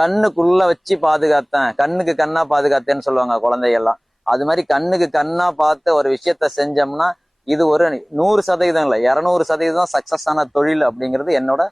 கண்ணுக்குள்ள வச்சு பாதுகாத்தேன். கண்ணுக்கு கண்ணா பாதுகாத்தேன்னு சொல்லுவாங்க குழந்தைகள்லாம். அது மாதிரி கண்ணுக்கு கண்ணா பார்த்து ஒரு விஷயத்த செஞ்சோம்னா இது ஒரு நூறு சதவீதம் இல்லை இரநூறு சதவீதம் சக்சஸ் ஆன தொழில் அப்படிங்கிறது என்னோட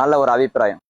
நல்ல ஒரு அபிப்பிராயம்.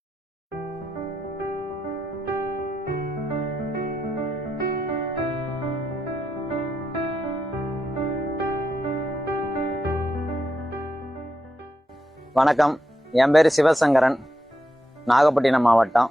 வணக்கம். என் பேர் சிவசங்கரன். நாகப்பட்டினம் மாவட்டம்.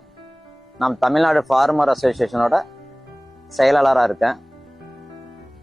நான் தமிழ்நாடு ஃபார்மர் அசோசியேஷனோட செயலாளராக இருக்கேன்.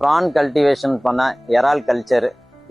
ப்ரான் கல்டிவேஷன் பண்ண இறால் கல்ச்சர்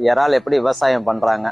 இறால் எப்படி விவசாயம் பண்ணுறாங்க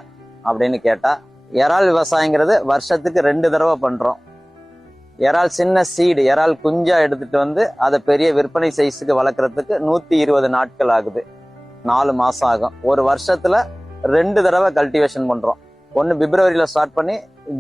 அப்படின்னு கேட்டால் இறால் விவசாயங்கிறது வருஷத்துக்கு ரெண்டு தடவை பண்ணுறோம் இறால் சின்ன சீடு இறால் குஞ்சா எடுத்துட்டு வந்து அதை பெரிய விற்பனை சைஸுக்கு வளர்க்குறதுக்கு நூற்றி இருபது நாட்கள் ஆகுது. நாலு மாதம் ஆகும். ஒரு வருஷத்தில் ரெண்டு தடவை கல்டிவேஷன் பண்ணுறோம் ஒன்று பிப்ரவரியில் ஸ்டார்ட் பண்ணி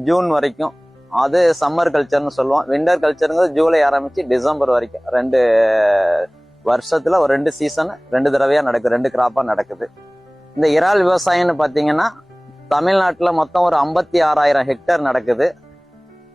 ஜூன் வரைக்கும் அது சம்மர் கல்ச்சர்னு சொல்லுவோம். விண்டர் கல்ச்சருங்கிறது ஜூலை ஆரம்பிச்சு டிசம்பர் வரைக்கும். ரெண்டு வருஷத்துல ஒரு ரெண்டு சீசன் ரெண்டு தடவையா நடக்குது ரெண்டு கிராப்பா நடக்குது. இந்த இறால் விவசாயம்னு பார்த்தீங்கன்னா தமிழ்நாட்டில் மொத்தம் ஒரு ஐம்பத்தி ஆறாயிரம் ஹெக்டேர் நடக்குது.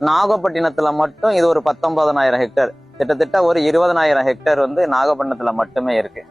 நாகப்பட்டினத்துல மட்டும் இது ஒரு பத்தொன்பதனாயிரம் ஹெக்டேர் கிட்டத்தட்ட ஒரு இருபதனாயிரம் ஹெக்டேர் வந்து நாகப்பட்டினத்துல மட்டுமே இருக்கு.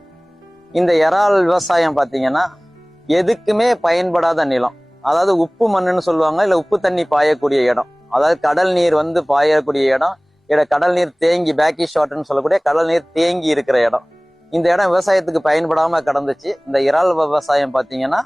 இந்த இறால் விவசாயம் பார்த்தீங்கன்னா எதுக்குமே பயன்படாத நிலம். அதாவது உப்பு மண்ணுன்னு சொல்லுவாங்க இல்ல உப்பு தண்ணி பாயக்கூடிய இடம். அதாவது கடல் நீர் வந்து பாயக்கூடிய இடம் இட கடல் நீர் தேங்கி பேக்கி ஷார்ட்னு சொல்லக்கூடிய கடல் நீர் தேங்கி இருக்கிற இடம். இந்த இடம் விவசாயத்துக்கு பயன்படாம கடந்துச்சு. இந்த இறால் விவசாயம் பார்த்தீங்கன்னா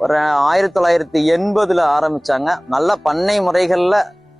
ஒரு ஆயிரத்தி தொள்ளாயிரத்தி எண்பதுல ஆரம்பிச்சாங்க. நல்ல பண்ணை முறைகள்ல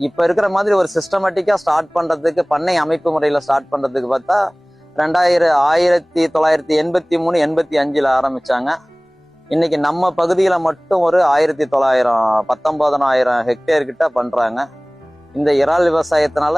இப்ப இருக்கிற மாதிரி ஒரு சிஸ்டமேட்டிக்கா ஸ்டார்ட் பண்றதுக்கு பண்ணை அமைப்பு முறையில ஸ்டார்ட் பண்றதுக்கு பார்த்தா ரெண்டாயிரம் ஆயிரத்தி தொள்ளாயிரத்தி எண்பத்தி மூணு எண்பத்தி அஞ்சுல ஆரம்பிச்சாங்க. இன்னைக்கு நம்ம பகுதியில மட்டும் ஒரு ஆயிரத்தி தொள்ளாயிரம் பத்தொன்பதனாயிரம் ஹெக்டேர் கிட்ட பண்றாங்க. இந்த இறால் விவசாயத்தினால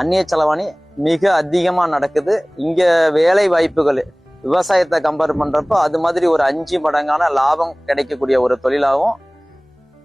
அந்நிய செலவாணி மிக அதிகமா நடக்குது. இங்க வேலை வாய்ப்புகள் விவசாயத்தை கம்பேர் பண்றப்போ அது மாதிரி ஒரு அஞ்சு மடங்கான லாபம் கிடைக்கக்கூடிய ஒரு தொழிலாகவும்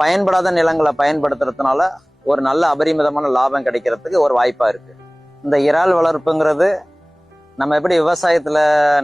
பயன்படாத நிலங்களை பயன்படுத்துறதுனால ஒரு நல்ல அபரிமிதமான லாபம் கிடைக்கிறதுக்கு ஒரு வாய்ப்பா இருக்கு. இந்த இறால் வளர்ப்புங்கிறது நம்ம எப்படி விவசாயத்துல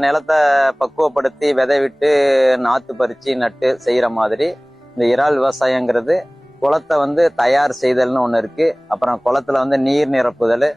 நிலத்தை பக்குவப்படுத்தி விதை விட்டு நாத்து பறிச்சு நட்டு செய்யற மாதிரி இந்த இறால் விவசாயங்கிறது குளத்தை வந்து தயார் செய்தல்னு ஒன்று இருக்கு. அப்புறம் குளத்துல வந்து நீர் நிரப்புதல்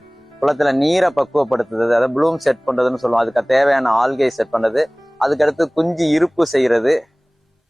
குளத்துல நீரை பக்குவப்படுத்துறது அதாவது ப்ளூம் செட் பண்றதுன்னு சொல்லுவோம். அதுக்கு தேவையான ஆல்கை செட் பண்றது அதுக்கடுத்து குஞ்சு இருப்பு செய்யறது.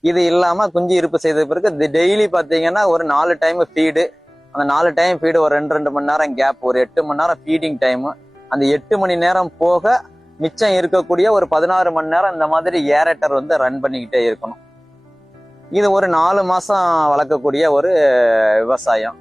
இது இல்லாம குஞ்சு இருப்பு செய்த பிறகு டெய்லி பாத்தீங்கன்னா ஒரு நாலு டைம் ஃபீடு அந்த நாலு டைம் ஃபீடு ஒரு ரெண்டு ரெண்டு மணி நேரம் கேப் ஒரு எட்டு மணி நேரம் ஃபீடிங் டைமு அந்த எட்டு மணி நேரம் போக மிச்சம் இருக்கக்கூடிய ஒரு பதினாறு மணி நேரம் இந்த மாதிரி ஏரேட்டர் வந்து ரன் பண்ணிக்கிட்டே இருக்கணும். இது ஒரு நாலு மாசம் வளர்க்கக்கூடிய ஒரு விவசாயம்.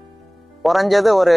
குறைஞ்சது ஒரு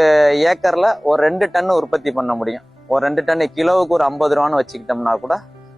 ஏக்கர்ல ஒரு ரெண்டு டன் உற்பத்தி பண்ண முடியும். ஒரு ரெண்டு டன் கிலோவுக்கு ஒரு ஐம்பது ரூபான்னு வச்சுக்கிட்டோம்னா கூட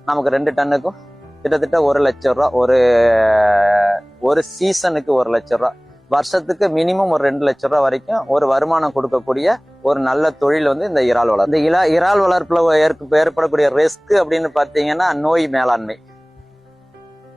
நமக்கு ரெண்டு டன்னுக்கும் கிட்டத்தட்ட ஒரு லட்சம் ரூபா ஒரு ஒரு சீசனுக்கு ஒரு லட்சம் ரூபா. வருஷத்துக்கு மினிமம் ஒரு ரெண்டு லட்சம் ரூபா வரைக்கும் ஒரு வருமானம் கொடுக்கக்கூடிய ஒரு நல்ல தொழில் வந்து இந்த இறால் வளர்ப்பு. இந்த இலா இறால் வளர்ப்பில் ஏற்படக்கூடிய ரிஸ்க் அப்படின்னு பார்த்தீங்கன்னா நோய் மேலாண்மை.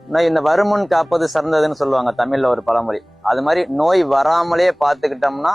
இந்த வருமுன் காப்பது சிறந்ததுன்னு சொல்லுவாங்க தமிழ்ல ஒரு பழமொழி. அது மாதிரி நோய் வராமலே பார்த்துக்கிட்டோம்னா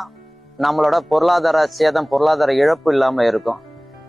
நம்மளோட பொருளாதார சேதம் பொருளாதார இழப்பு இல்லாமல் இருக்கும்.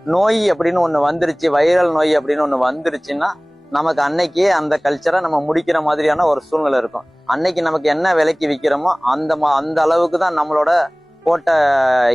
நோய் அப்படின்னு ஒன்று வந்துருச்சு வைரல் நோய் அப்படின்னு ஒன்று வந்துருச்சுன்னா நமக்கு அன்னைக்கே அந்த கல்ச்சரை நம்ம முடிக்கிற மாதிரியான ஒரு சூழ்நிலை இருக்கும். அன்னைக்கு நமக்கு என்ன விலைக்கு விற்கிறோமோ அந்த மா- அந்த அளவுக்கு தான் நம்மளோட போட்ட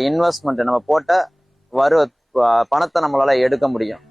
இன்வெஸ்ட்மெண்ட் நம்ம போட்ட வரு பணத்தை நம்மளால எடுக்க முடியும்.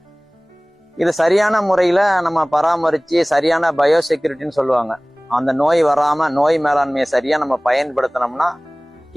இது சரியான முறையில நம்ம பராமரிச்சு சரியான பயோசெக்யூரிட்டின்னு சொல்லுவாங்க. அந்த நோய் வராம நோய் மேலாண்மையை சரியா நம்ம பயன்படுத்தினோம்னா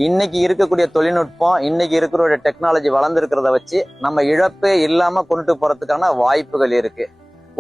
இன்னைக்கு இருக்கக்கூடிய தொழில்நுட்பம் இன்னைக்கு இருக்கிற டெக்னாலஜி வளர்ந்துருக்கிறத வச்சு நம்ம இழப்பே இல்லாம கொண்டு போறதுக்கான வாய்ப்புகள் இருக்கு.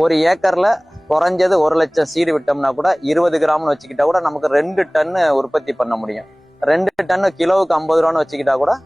ஒரு ஏக்கர்ல குறைஞ்சது ஒரு லட்சம் சீடு விட்டோம்னா கூட இருபது கிராம்னு வச்சுக்கிட்டா கூட நமக்கு ரெண்டு டன்னு உற்பத்தி பண்ண முடியும். ரெண்டு டன்னு கிலோவுக்கு ஐம்பது ரூபான்னு வச்சுக்கிட்டா கூட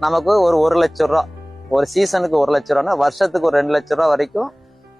நமக்கு ஒரு ஒரு லட்ச ரூபா ஒரு சீசனுக்கு ஒரு லட்ச ரூபான்னா வருஷத்துக்கு ஒரு ரெண்டு லட்ச ரூபா வரைக்கும்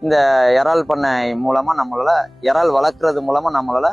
இந்த இறால் பண்ணை மூலமா நம்மளால இறால் வளர்க்குறது மூலமா நம்மளால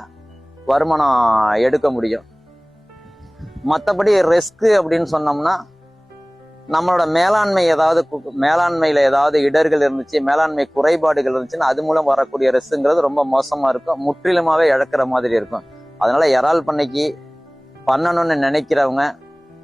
வருமானம் எடுக்க முடியும். மற்றபடி ரிஸ்க் அப்படின்னு சொன்னோம்னா நம்மளோட மேலாண்மை ஏதாவது கு- மேலாண்மையில ஏதாவது இடர்கள் இருந்துச்சு மேலாண்மை குறைபாடுகள் இருந்துச்சுன்னா அது மூலம் வரக்கூடிய ரிஸ்க்குங்கிறது ரொம்ப மோசமா இருக்கும் முற்றிலுமாவே இழக்கிற மாதிரி இருக்கும். அதனால இறால் பண்ணைக்கு பண்ணணும்னு நினைக்கிறவங்க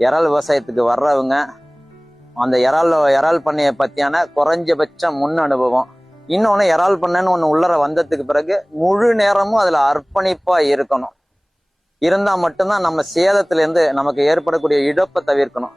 இறால் விவசாயத்துக்கு வர்றவங்க அந்த இறால் இறால் பண்ணையை பற்றியான குறைஞ்சபட்சம் முன் அனுபவம். இன்னொன்று இறால் பண்ணைன்னு ஒன்று உள்ளர வந்ததுக்கு பிறகு முழு நேரமும் அதில் அர்ப்பணிப்பாக இருக்கணும். இருந்தால் மட்டும்தான் நம்ம சேதத்திலேருந்து நமக்கு ஏற்படக்கூடிய இழப்பை தவிர்க்கணும்.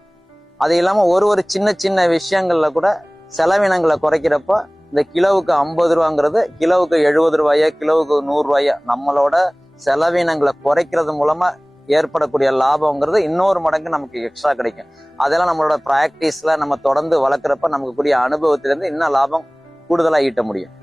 அது இல்லாமல் ஒரு ஒரு சின்ன சின்ன விஷயங்களில் கூட செலவினங்களை குறைக்கிறப்ப இந்த கிலோவுக்கு ஐம்பது ரூபாங்கிறது கிலோவுக்கு எழுபது ரூபாயா கிலோவுக்கு நூறுரூவாயா நம்மளோட செலவினங்களை குறைக்கிறது மூலமாக ஏற்படக்கூடிய லாபங்கிறது இன்னொரு மடங்கு நமக்கு எக்ஸ்ட்ரா கிடைக்கும். அதெல்லாம் நம்மளோட ப்ராக்டிஸ்ல நம்ம தொடர்ந்து வளர்க்குறப்ப நமக்கு கூடிய அனுபவத்திலேருந்து இன்னும் லாபம் கூடுதலாக ஈட்ட முடியும்.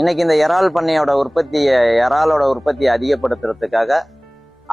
இன்னைக்கு இந்த இறால் பண்ணையோட உற்பத்தியை இறாலோட உற்பத்தியை அதிகப்படுத்துறதுக்காக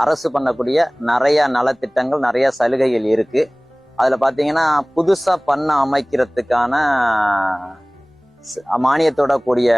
அரசு பண்ணக்கூடிய நிறைய நலத்திட்டங்கள் நிறைய சலுகைகள் இருக்கு. அதுல பாத்தீங்கன்னா புதுசா பண்ண அமைக்கிறதுக்கான மானியத்தோட கூடிய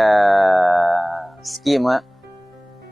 ஸ்கீமு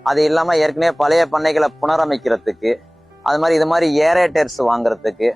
அது இல்லாமல் ஏற்கனவே பழைய பண்ணைகளை புனரமைக்கிறதுக்கு அது மாதிரி இது மாதிரி ஏரேட்டர்ஸ் வாங்குறதுக்கு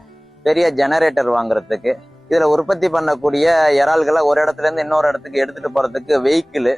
பெரிய ஜெனரேட்டர் வாங்குறதுக்கு இதில் உற்பத்தி பண்ணக்கூடிய இறால்களை ஒரு இடத்துல இருந்து இன்னொரு இடத்துக்கு எடுத்துகிட்டு போகிறதுக்கு வெஹிக்கிள்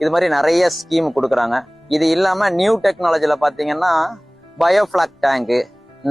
இது மாதிரி நிறைய ஸ்கீம் கொடுக்குறாங்க. இது இல்லாமல் நியூ டெக்னாலஜியில் பார்த்தீங்கன்னா biofloc tank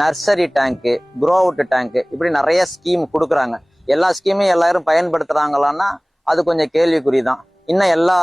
nursery tank grow out tank இப்படி நிறைய ஸ்கீம் கொடுக்குறாங்க. எல்லா ஸ்கீமையும் எல்லாரும் பயன்படுத்துகிறாங்களான்னா அது கொஞ்சம் கேள்விக்குறி தான் இன்னும் எல்லா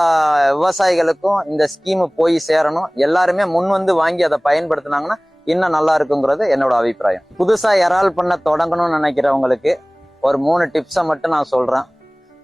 விவசாயிகளுக்கும் இந்த ஸ்கீமு போய் சேரணும். எல்லாருமே முன் வந்து வாங்கி அதை பயன்படுத்தினாங்கன்னா இன்னும் நல்லா இருக்குங்கிறது என்னோட அபிப்பிராயம். புதுசா இறால் பண்ண தொடங்கணும்னு நினைக்கிறவங்களுக்கு ஒரு மூணு டிப்ஸை மட்டும் நான் சொல்றேன்.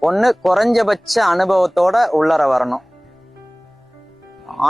ஒன்று குறைஞ்சபட்ச அனுபவத்தோட உள்ளர வரணும்.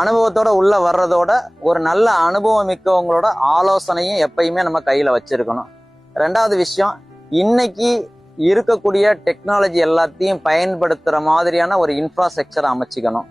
அனுபவத்தோட உள்ள வர்றதோட ஒரு நல்ல அனுபவம் மிக்கவங்களோட ஆலோசனையும் எப்பயுமே நம்ம கையில வச்சிருக்கணும். ரெண்டாவது விஷயம் இன்னைக்கு இருக்கக்கூடிய டெக்னாலஜி எல்லாத்தையும் பயன்படுத்துற மாதிரியான ஒரு இன்ஃப்ராஸ்ட்ரக்சரை அமைச்சுக்கணும்.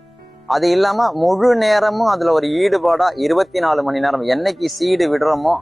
அது இல்லாமல் முழு நேரமும் அதில் ஒரு ஈடுபாடாக இருபத்தி நாலு மணி நேரம் என்னைக்கு சீடு விடுறோமோ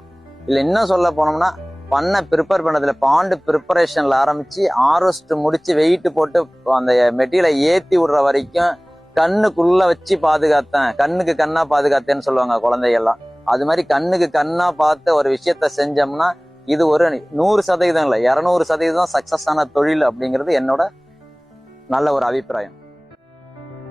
இல்லை இன்னும் சொல்ல போனோம்னா பண்ண ப்ரிப்பேர் பண்ணதில் பாண்டு ப்ரிப்பரேஷனில் ஆரம்பித்து ஆரோஸ்ட் முடித்து வெயிட்டு போட்டு அந்த மெட்டீரியலை ஏற்றி விடுற வரைக்கும் கண்ணுக்குள்ளே வச்சு பாதுகாத்தேன். கண்ணுக்கு கண்ணாக பாதுகாத்தேன்னு சொல்லுவாங்க குழந்தைகள்லாம். அது மாதிரி கண்ணுக்கு கண்ணாக பார்த்து ஒரு விஷயத்த செஞ்சோம்னா இது ஒரு நூறு சதவீதம் இல்லை இரநூறு சதவீதம் சக்ஸஸ் ஆன தொழில் அப்படிங்கிறது என்னோட நல்ல ஒரு அபிப்பிராயம்.